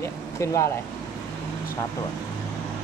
เนี่ยขึ้นว่าอะไร ชาร์จด่วน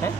ฮะ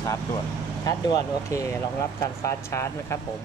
ชาร์จด่วน ชาร์จด่วน โอเครองรับการฟาสต์ชาร์จนะครับผม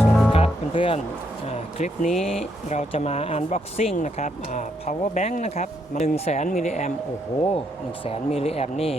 สวัสดีครับเพื่อนๆอ่าคลิปนี้เราจะมาอันบ็อกซิ่งนะครับอ่า power bank นะครับ1 0 0 0 0แสนมิลลิแอมโอ้โห1 0 0 0 0แสนมิลลิแอมนี่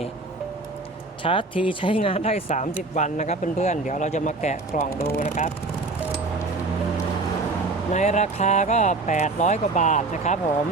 ชาร์จทีใช้งานได้ 30 วันนะครับเพื่อนๆเดี๋ยวเราจะมาแกะกล่องดูนะครับ ในราคาก็ 800 กว่าบาทนะครับผม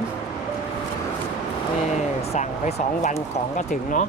นี่สั่งไป 2 วันของก็ถึงเนาะ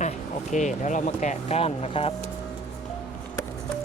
อะโอเค เดี๋ยวเรามาแกะก้านนะครับ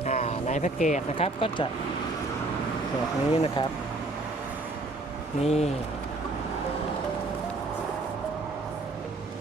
อ่าในแพ็กเกจนะครับก็จะแบบนี้นะครับ นี่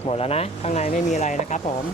หมดแล้วนะ ข้างในไม่มีอะไรนะครับผม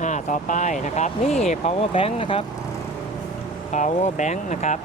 อ่าต่อไปนะครับ นี่ power bank นะครับ power bank นะครับ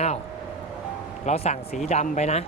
อ้าว เราสั่งสีดำไปนะ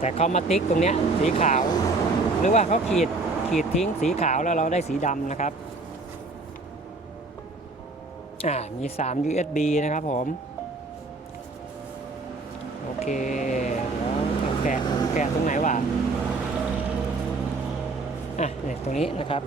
แต่เขามาติ๊กตรงเนี้ยสีขาว หรือว่าเขาขีดขีดทิ้งสีขาวแล้วเราได้สีดำนะครับ อ่า มี 3 USB นะครับผม โอเคแล้วแกะแกะตรงไหนวะอะเนี่ยตรงนี้นะครับ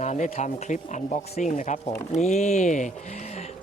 นานได้ทำคลิปอันบ็อกซิ่งนะครับผม นี่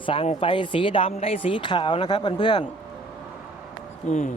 สั่งไปสีดำได้สีขาวนะครับเพื่อนๆอืม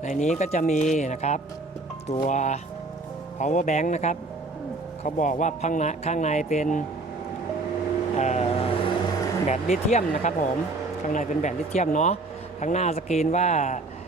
ในนี้ก็จะมีนะครับ ตัว power bank นะครับ เขาบอกว่าข้างในข้างในเป็นแบตลิเธียมนะครับผม ข้างในเป็นแบตลิเธียมเนาะข้างหน้าสกรีนว่า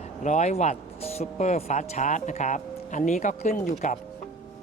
100 วัตต์ซูเปอร์ฟาสชาร์จนะครับ อันนี้ก็ขึ้นอยู่กับ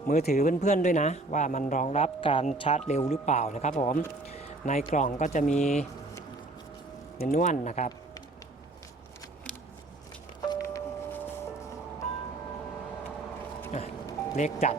มือถือเพื่อนๆด้วยนะ ว่ามันรองรับการชาร์จเร็วหรือเปล่านะครับผมในกล่องก็จะมีเมนวลนะครับเล็กจัด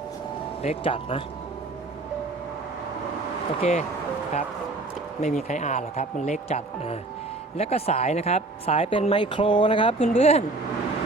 เล็กจัดนะ โอเคครับ ไม่มีใครอ่านหรอกครับ มันเล็กจัดอ่าแล้วก็สายนะครับ สายเป็นไมโครนะครับเพื่อน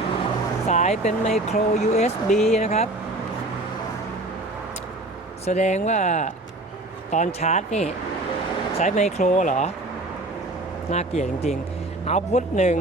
ๆ สายเป็นไมโคร USB นะครับ แสดงว่าตอนชาร์จนี่ใช้ไมโครเหรอ น่าเกลียดจริงๆเอาพุทหนึ่ง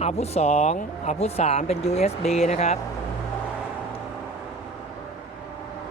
เอาพุทสองเอาพุทสามเป็น USB นะครับ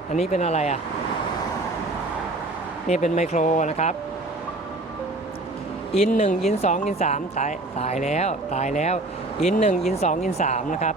อันนี้เป็นอะไรอะ นี่เป็นไมโครนะครับ อินหนึ่งอินสองอินสามตายตายแล้วตายแล้ว อินหนึ่งอินสองอินสามนะครับ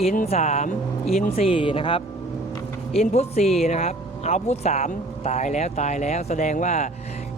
อินสามอินสี่นะครับ อินพุตสี่นะครับเอาพุตสามตายแล้วตายแล้วแสดงว่า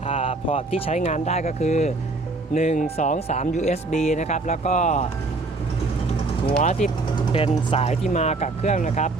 อาพอร์ตที่ใช้งานได้ก็คือ 1 2 3 USB นะครับ แล้วก็หัวที่เป็นสายที่มากับเครื่องนะครับ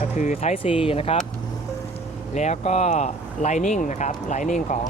ก็คือ Type C นะครับ แล้วก็ Lightning นะครับ Lightning ของ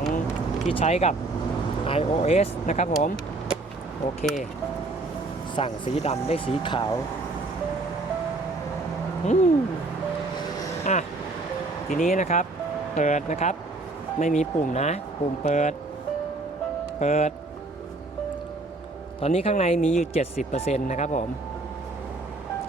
ที่ใช้กับ iOS นะครับผม โอเค สั่งสีดำได้สีขาว ทีนี้นะครับเปิดนะครับไม่มีปุ่มนะ ปุ่มเปิด เปิด ตอนนี้ข้างในมีอยู่ 70%นะครับผม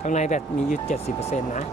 ข้างในแบบมีอยู่ 70%นะ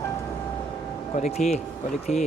กดอีกที กดอีกที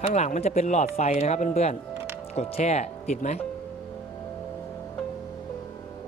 ข้างหลังมันจะเป็นหลอดไฟนะครับเพื่อนๆ กดแช่ติดไหม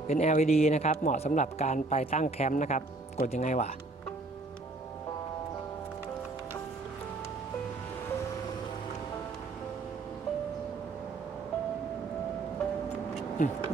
เป็น LED นะครับ เหมาะสำหรับการไปตั้งแคมป์นะครับ กดยังไงวะ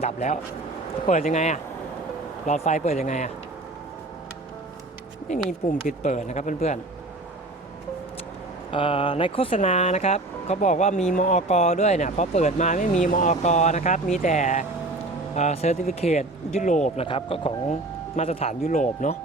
ดับแล้ว เปิดยังไงอะหลอดไฟเปิดยังไงอะไม่มีปุ่มปิดเปิดนะครับเพื่อนๆในโฆษณานะครับเขาบอกว่ามีมอกด้วยเนี่ยพอเปิดมาไม่มีมอกนะครับ มีแต่เซอร์ติฟิเคตยุโรปนะครับก็ของมาตรฐานยุโรปเนาะ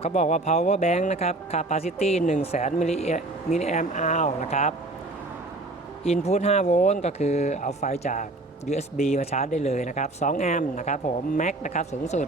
เขาบอกว่า power bank นะครับ capacity 1 0 0 0 0มิลลิมิลลิแอมอัลนะครับ input 5 โวลต์ก็คือเอาไฟจาก USB มาชาร์จได้เลยนะครับ2แอมป์นะครับผม max นะครับสูงสุด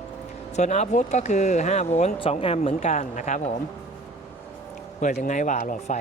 ส่วน output ก็คือ5โวลต์2แอมป์เหมือนกันนะครับผมเปิดยังไงวะหลอดไฟ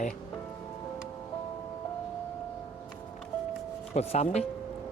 กดซ้ำดิ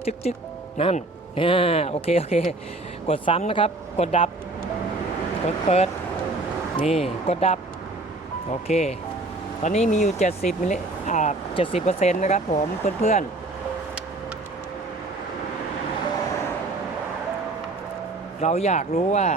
จึ๊กจึ๊กนั่นอ่าโอเคโอเค กดซ้ำนะครับ กดดับ กดเปิด นี่กดดับ โอเค ตอนนี้มีอยู่ 70มิลลิอ่า70เปอร์เซ็นต์นะครับผมเพื่อนๆ เราอยากรู้ว่า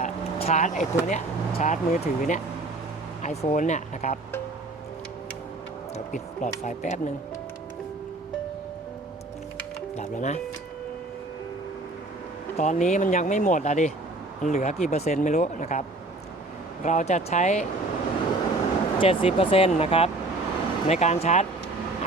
ชาร์จไอตัวเนี้ยชาร์จมือถือเนี้ย iPhone เนี่ยนะครับเดี๋ยวปิดหลอดไฟแป๊บหนึ่งดับแล้วนะ ตอนนี้มันยังไม่หมดอะดิ มันเหลือกี่เปอร์เซ็นต์ไม่รู้นะครับ เราจะใช้ 70%นะครับ ในการชาร์จ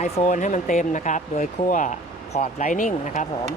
iPhone ให้มันเต็มนะครับ โดยขั้วพอร์ต Lightning นะครับผม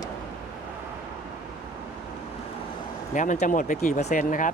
แล้วมันจะหมดไปกี่เปอร์เซ็นต์นะครับ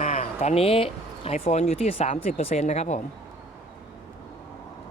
อ่าตอนนี้ iPhone อยู่ที่ 30%นะครับผม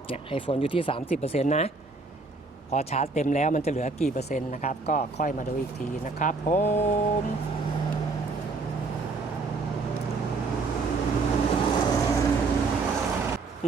เนี่ย iPhone อยู่ที่ 30%นะ พอชาร์จเต็มแล้วมันจะเหลือกี่เปอร์เซ็นต์นะครับ ก็ค่อยมาดูอีกทีนะครับผม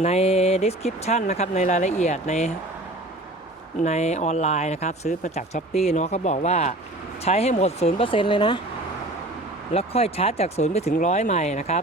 ใน description นะครับในรายละเอียดใน ในออนไลน์นะครับ ซื้อมาจาก s h อ p e e เนาะเขาบอกว่าใช้ให้หมด 0%เลยนะ แล้วค่อยชาร์จจาก0ไปถึง100ใหม่นะครับ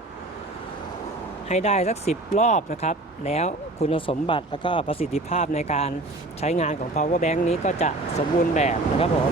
ให้ได้สัก 10 รอบนะครับ แล้วคุณสมบัติแล้วก็ประสิทธิภาพในการใช้งานของ power bank นี้ก็จะสมบูรณ์แบบนะครับผม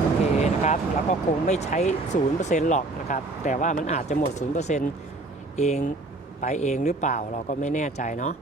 โอเคนะครับแล้วก็คงไม่ใช้ 0%หรอกนะครับ แต่ว่ามันอาจจะหมด 0%เองไปเองหรือเปล่าเราก็ไม่แน่ใจเนาะ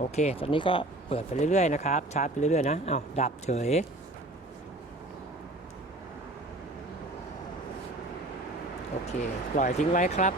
โอเค ตอนนี้ก็เปิดไปเรื่อยๆนะครับ ชาร์จไปเรื่อยๆนะเอาวดับเฉย โอเค ปล่อยทิ้งไว้ครับ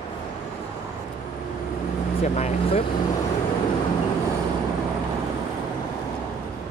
เสียบใหม่ปึ๊บ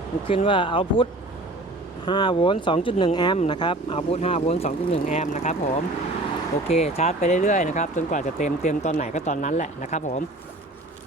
มันขึ้นว่าเอาพุท5โวลต์2.1 แอมป์นะครับ เอาพุท5โวลต์2.1 แอมป์นะครับผม โอเค ชาร์จไปเรื่อยๆนะครับ จนกว่าจะเต็ม เต็มตอนไหนก็ตอนนั้นแหละนะครับผม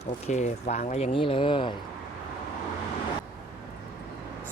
โอเค วางไว้อย่างนี้เลย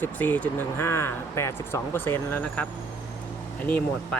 14.15 82%แล้วนะครับ อันนี้หมดไป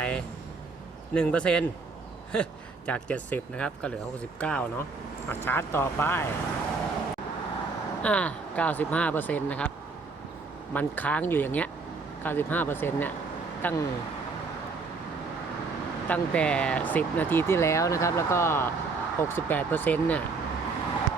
1%จาก 70 นะครับ ก็เหลือ 69 เนาะะชาร์จต่อไป อ่า 95%นะครับ มันค้างอยู่อย่างเงี้ย 95%เนี่ยตั้งตั้งแต่ 10 นาทีที่แล้วนะครับ แล้วก็ 68%เนี่ย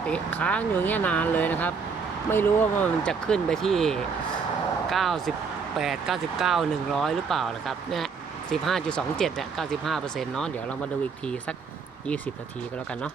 ติดค้างอยู่งเงี้ยนานเลยนะครับ ไม่รู้ว่ามันจะขึ้นไปที่ 98 99 100 หรือเปล่านะครับเนี่ย15.27เนี่ย95%เนาะเดี๋ยวเรามาดูอีกทีสัก 20 นาทีก็แล้วกันเนาะ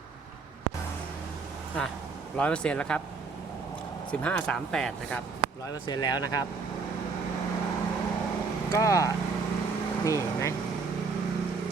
อะ100%แล้วครับ 15.38 นะครับ 100%แล้วนะครับ ก็นี่เห็นไหม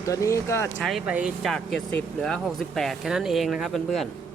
ตัวนี้ก็ใช้ไปจาก 70 เหลือ 68 แค่นั้นเองนะครับเพื่อนๆ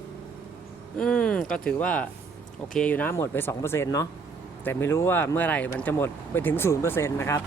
อืมก็ถือว่าโอเคอยู่นะหมดไป 2%เนาะแต่ไม่รู้ว่าเมื่อไหร่มันจะหมดไปถึง 0%นะครับ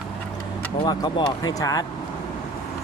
เพราะว่าเขาบอกให้ชาร์จ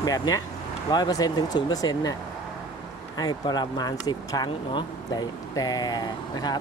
แบบเนี้ย100%ถึง0%เปอร์เซ็นต์เนี่ยให้ประมาณ 10 ครั้งเนาะแต่แต่นะครับ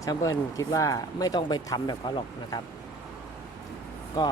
แช่างเปิลคิดว่าไม่ต้องไปทำแบบเขาหรอกนะครับ ก็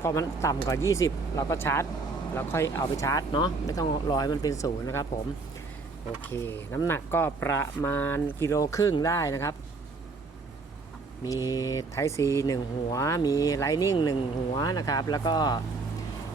พอมันต่ำกว่า 20 เราก็ชาร์จเราค่อยเอาไปชาร์จเนาะไม่ต้องรอให้มันเป็นศูนย์นะครับผม โอเค น้ำหนักก็ประมาณกิโลครึ่งได้นะครับ มีไทซีหนึ่งหัว มี Lightning หนึ่งหัวนะครับ แล้วก็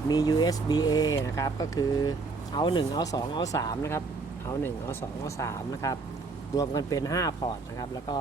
มี USB A นะครับ ก็คือเอา1เอา2เอา3นะครับ เอา1เอา2เอา3นะครับ รวมกันเป็น 5 พอร์ตนะครับ แล้วก็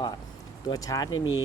ตัวชาร์จนี่มี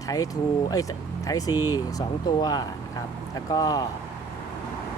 ไททูเอ้ไทซีสองตัวนะครับ แล้วก็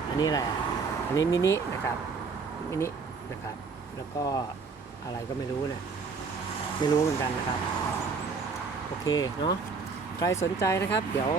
อันนี้อะไรอะอันนี้มินินะครับ มินินะครับ แล้วก็อะไรก็ไม่รู้เนี่ยไม่รู้เหมือนกันนะครับ โอเคเนาะใครสนใจนะครับ เดี๋ยว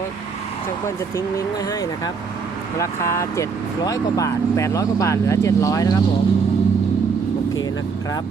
ช่างเปิ้ลจะทิ้งลิงก์ไว้ให้นะครับ ราคา 700 กว่าบาท 800 กว่าบาทเหลือ 700 นะครับผม โอเคนะครับ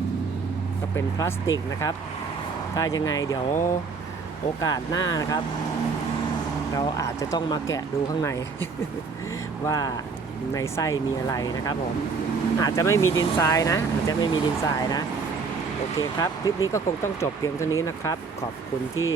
ก็เป็นพลาสติกนะครับ ถ้ายังไงเดี๋ยวโอกาสหน้านะครับ เราอาจจะต้องมาแกะดูข้างใน ว่า ในไส้มีอะไรนะครับผมอาจจะไม่มีดินทรายนะ อาจจะไม่มีดินทรายนะ โอเคครับ คลิปนี้ก็คงต้องจบเพียงเท่านี้นะครับ ขอบคุณที่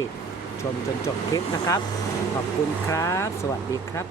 ชมจนจบคลิปนะครับ ขอบคุณครับ สวัสดีครับ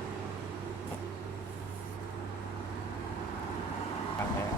ครั้งแรก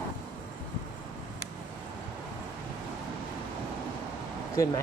ขึ้นไหม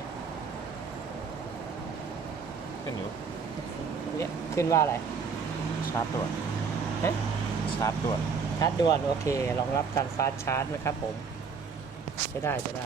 ขึ้นอยู่ เนี่ยขึ้นว่าอะไรชชาร์จด่วนฮะ ชาร์จด่วน ชาร์จด่วนโอเครองรับการฟาสต์ชาร์จนะครับผมใช้ได้ใช้ได้